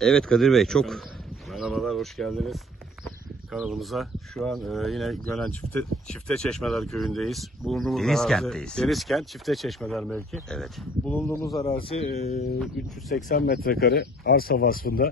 Evet Kadir Bey çok Merhabalar, hoş geldiniz kanalımıza. Şu an e, yine Gönen Çifte, Çifte Çeşmeler köyündeyiz. Bulunduğumuz Denizkent'teyiz. Denizkent Çifte Çeşmeler mevki. evet. Bulunduğumuz arazi e, 380 metrekare arsa vasfında.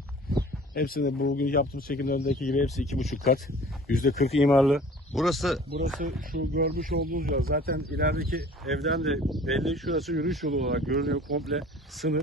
Hepsinde bugün yaptığımız çekimlerindeki gibi hepsi 2,5 kat. %40 imarlı. Burası Burası şu görmüş olduğunuz yol. Zaten ilerideki evden de belli. Şurası yürüyüş yolu olarak görünüyor komple sınır.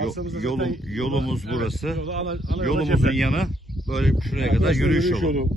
Yo- Arsamızda yolum, zaten- yolumuz Evet, burası. yolu ana- ana yola Yolumuzun cephe. yanı böyle şuraya kadar Burası yürüyüş yolu.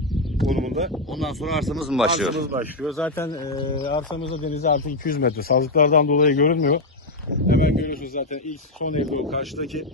konumunda. Ondan sonra arsamız mı başlıyor? Arsamız başlıyor. Zaten e, arsamızda denize artık 200 metre. Sazlıklardan dolayı görünmüyor. Hemen görüyorsunuz zaten ilk son evde o karşıdaki.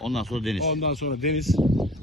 Ondan sonra deniz. Ondan sonra deniz.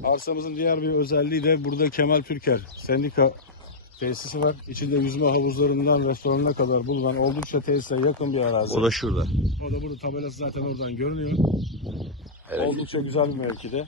Arsamızın diğer bir özelliği de burada Kemal Türker Sendika tesisi var. İçinde yüzme havuzlarından restoranına kadar bulunan oldukça tesise yakın bir arazi. O da şurada. O da burada tabelası zaten oradan görünüyor. Evet. Oldukça güzel bir mevkide.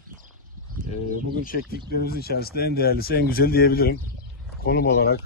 Ee, bugün çektiklerimiz içerisinde en değerlisi, en güzeli diyebilirim. Konum olarak,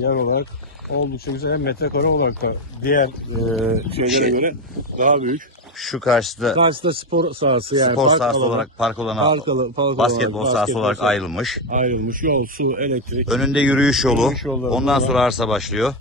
yer olarak oldukça güzel. Hem metrekare olarak da diğer e, şeylere Şey- göre daha büyük. Şu karşıda Karşıda spor sahası yani spor park sahası alanı, olarak park olana park alanı- park basketbol alanı, sahası basketbol olarak sahası ayrılmış. ayrılmış. Yol, su, elektrik. Önünde yürüyüş yolu. Yürüyüş yolları Ondan sonra arsa başlıyor.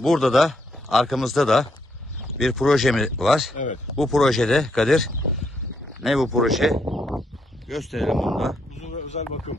Burada da arkamızda da bir projemi var. Evet. Bu projede Kadir ne bu proje? Gösterelim bunu da. Ve özel bakım.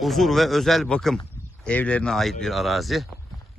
Huzur ve özel bakım evlerine ait bir arazi.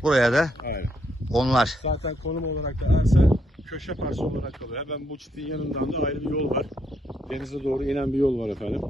Buraya da Aynen. onlar. Zaten konum olarak da arsa köşe parça olarak kalıyor. Hemen bu çitin yanından da ayrı bir yol var. Denize doğru inen bir yol var efendim.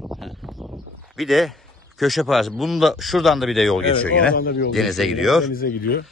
Bir de köşe parçası. Bunu da şuradan da bir de yol geçiyor oradan yine. da bir yol Denize geçiyor. gidiyor. Denize gidiyor.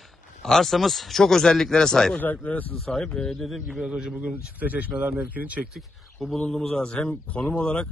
Arsamız çok özelliklere sahip. Çok özelliklere sahip. Ee, dediğim gibi az önce bugün çifte çeşmeler mevkini çektik. Bu bulunduğumuz arazi hem konum olarak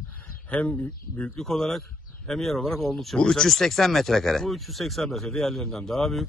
hem büyüklük olarak hem yer olarak oldukça Bu güzel. 380 metrekare. Bu 380 metre diğerlerinden daha büyük.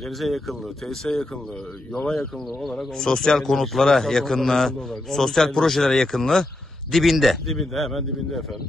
Denize yakınlığı, tesise yakınlığı, yola yakınlığı olarak Sosyal konutlara Sosyal yakınlığı, olarak sosyal projelere yakınlığı dibinde. Dibinde hemen dibinde efendim.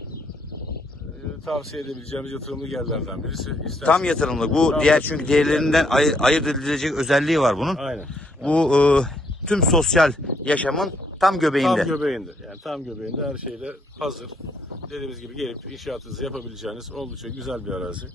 Ee, tavsiye edebileceğimiz yatırımlı yerlerden birisi. İsterseniz- Tam yatırımlık. Bu diğer çünkü diğerlerinden ay- ayırt edilecek özelliği var bunun. Aynen. Bu e, tüm sosyal yaşamın tam göbeğinde. Tam göbeğinde. Yani tam göbeğinde her şeyde hazır. Dediğimiz gibi gelip inşaatınızı yapabileceğiniz oldukça güzel bir arazi.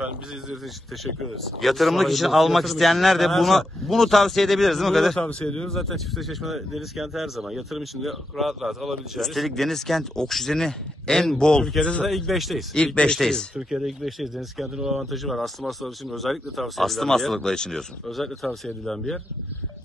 Efendim bizi izlediğiniz için teşekkür ederiz. Yatırımlık için almak Yatırım isteyenler de için her bunu zaman- bunu tavsiye edebiliriz değil mi Kadir? tavsiye ediyoruz. Zaten Çifte Çeşme Deniz Kenti her zaman yatırım için de rahat rahat alabileceğiniz. Üstelik Denizkent oksijeni en bol. Türkiye'de de ilk beşteyiz. İlk beşteyiz. Türkiye'de ilk beşteyiz. Deniz Kenti'nin o avantajı var. Astım hastaları için özellikle tavsiye edilen Astım bir yer. hastalıkları için diyorsun. Özellikle tavsiye edilen bir yer.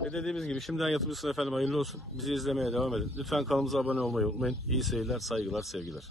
Ve dediğimiz gibi şimdiden yatırımcısına efendim hayırlı olsun. Bizi izlemeye devam edin. Lütfen kanalımıza abone olmayı unutmayın. İyi seyirler, saygılar, sevgiler.